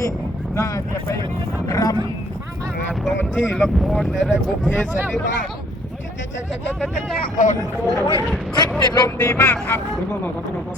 นี้น่าจะไปรำตอนที่ละครอะไรบุพเพสันนิวาสอ่อนโอ้ยขึ้นติดลมดีมากครับ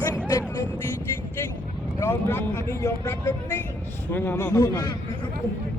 ขึ้นติดลมดีจริงๆยอมรับอันนี้ยอมรับแล้วนิ่งสวยงามมากครับ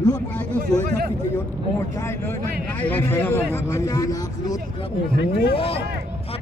ลวดลายก็สวยครับพิทยศโอ้ใช่เลยนะลายเลยครับอาจารย์ยาครุฑครับโอ้โหครับ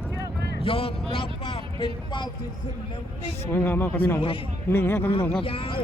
ยอมรับว่าเป็นเป้าที่ขึ้นแล้วนิ่งสวยงามมากครับพี่น้องครับนิ่งแห้ครับพี่น้องครับ ยาว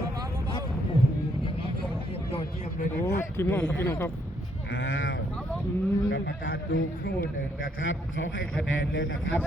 ครับโอ้โหยอดเยี่ย มเลยโอ้นะครับทีมงานครับพี่น้องครับอ้าวอืมกรรมการดูครู่หนึ่งนะครับเขาให้คะแนนเลยนะครับ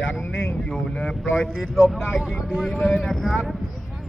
ยังนิ่งอยู่เลยปล่อยติดลมได้ยิ่งดีเลยนะครับ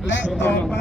และต่อไป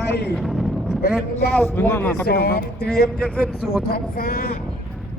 เป็นว่าวตัวที่สองเตรียมจะขึ้นสู่ท้องฟ้า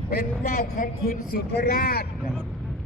เป็นว่าวของคุณสุภราช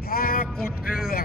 พากดเรือ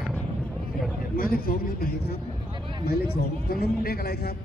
หมายเลขสองอยู่ไหนครับ หมายเลขสองทางนู้นเลขอะไรครับ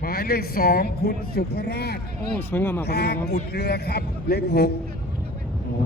หมายเลขสองคุณสุภราชโอ้สวยงามมากครับพาพี่น้องครับกุดเรือครับ เลขหกอ๋อ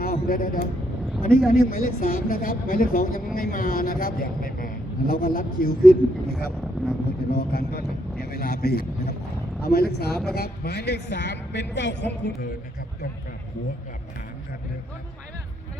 อ้าวเดี๋ยวเดี๋ยวเดี๋ยวอันนี้อันนี้หมายเลขสามนะครับ หมายเลขสองยังไม่มานะครับ ยังไม่มาเราก็รัดคิวขึ้นนะครับนะคงจะรอกันก็เสียเวลาไปอีกนะครับ เอาหมายเลขสามนะครับ หมายเลขสามเป็นว่าวของคุณเถิดนะครับ ต้องกลับหัวกลับหางกันเลยครับ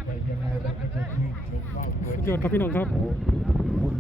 แต่ยังไงเราก็จะชื่นชมว่าวตัวสุดยอดครับพี่น้องครับ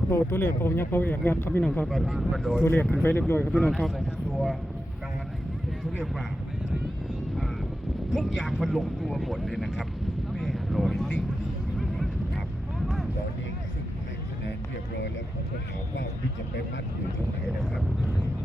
โอ้ตัวเลขผมยังพอเอกครับครับพี่น้องครับตัวเลขไปเรียบร้อยครับพี่น้องครับตัวการเขาเรียกว่าอ่าทุกอย่างมันลงตัวหมดเลยนะครับแม่ลอยนิ่งครับตอนนี้ขึ้นให้คะแนนเรียบร้อยแล้วผมก็ถามว่าที่จะไปมัดอยู่ตรงไหนนะครับ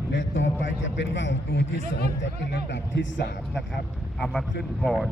และต่อไปจะเป็นว่าวตัวที่สองจะเป็นระดับที่สามนะครับเอามาขึ้นก่อน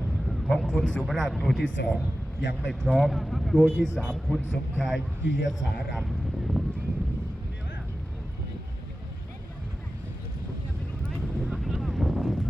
ของคุณสุภราชตัวที่สอง ยังไม่พร้อม ตัวที่สามคุณสมชายเกียรสารัม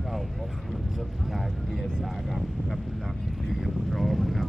ว่าวของคุณสมชายเกียรสารัมกำลังเตรียมพร้อมครับ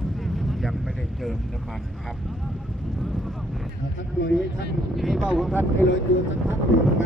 ยังไม่ได้เติมน้ำมันครับท่านปล่อยให้ท่านให้เบ้าของท่านให้ลอยตัวสักพักหนึ่งนะ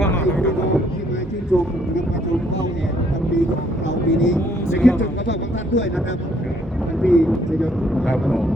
ครับให้พี่น้องที่มาชื่นชมนะครับมาชมเบ้าแห่ทำดีของเราปีนี้และชื่นชมกระเบ้าของท่านด้วยนะครับท่าน พี่ชยศครับผม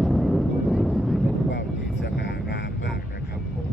เป็นว่าวที่สง่างามมากนะครับผม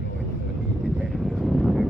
โรยตัวนี้ที่แท้เลยนะครับ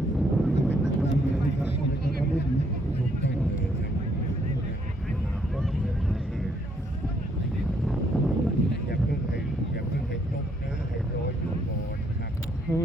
เป็นนักรำเลยครับเป็นนักรำรุ่นทุกท่านเลยอย่าเพิ่งให้อย่าเพิ่งให้ตกเนื้อให้โรยอยู่ก่อนครับ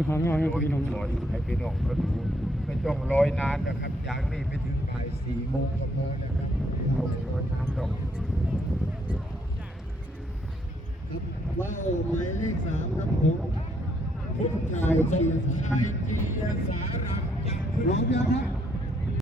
หางาวโรครับยพี่อน้องยู่คก่รัอนให้พี่น้องเขาดูไม่ต้องลอยนานนะครับอย่างนี้ไปถึงบ่ายสี่โมงก็พอแล้วครับเอาลอยนานหรอก ครับว่าวหมายเลขสามครับผมผู้ ชายเชียสาชายเจียสารังจะพร้อมยังครับ